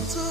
Baby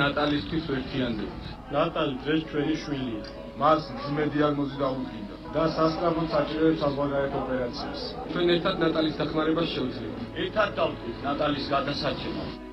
ნატალისთვის ვერთიანდებით. ნატალი დღეს ჩვენი შვილია. მას ძმე დიაგნოზი დაუდგინდა და სასწრაფოდ საჭიროებს საზღვარგარეთ ოპერაციას. ჩვენ ერთად ნატალის დახმარება შევძლებ. ერთად დავდგეთ ნატალის გადასაჭერად.